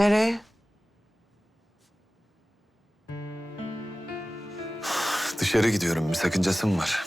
Nereye? Dışarı gidiyorum. Bir sakıncası mı var?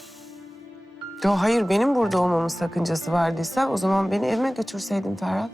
Yo hayır benim burada olmamın sakıncası vardıysa o zaman beni evime götürseydin Ferhat.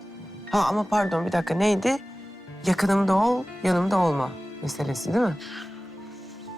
Ha ama pardon bir dakika neydi? Yakınımda ol, yanımda olma meselesi değil mi?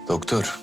Doktor.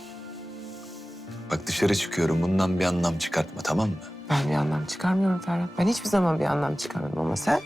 Bak dışarı çıkıyorum. Bundan bir anlam çıkartma tamam mı? Ben bir anlam çıkarmıyorum Ferhat. Ben hiçbir zaman bir anlam çıkarmadım ama sen...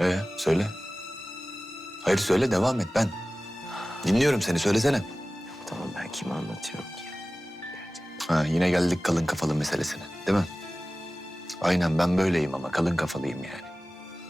Ee, söyle. Hayır söyle devam et ben. Dinliyorum seni söylesene. Tamam ben kime anlatıyorum ki? Ha, yine geldik kalın kafalı meselesine değil mi? Aynen ben böyleyim ama kalın kafalıyım yani.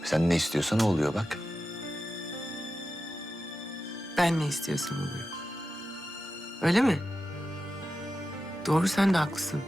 Sen ne istiyorsan o oluyor bak. Ben ne istiyorsam oluyor. Öyle mi? Doğru sen de haklısın.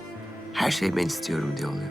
Her şey ben istiyorum diye oluyor.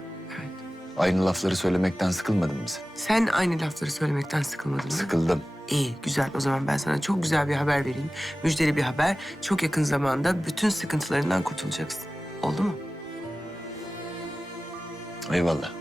Aynı lafları söylemekten sıkılmadın mı sen? Sen aynı lafları söylemekten sıkılmadın mı? Sıkıldım. İyi, güzel. O zaman ben sana çok güzel bir haber vereyim. Müjdeli bir haber. Çok yakın zamanda bütün sıkıntılarından kurtulacaksın. Oldu mu? Eyvallah.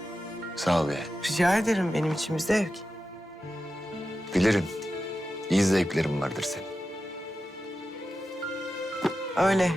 Sağ ol ya. Rica ederim. Benim için bir zevk. Bilirim. İyi zevklerim vardır senin. Öyle.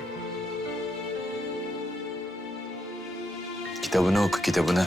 Kitabını oku kitabını.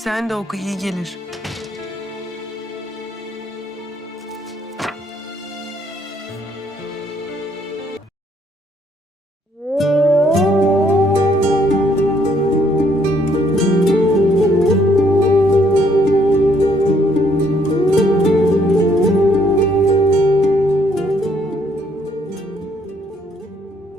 Sen de oku, iyi gelir.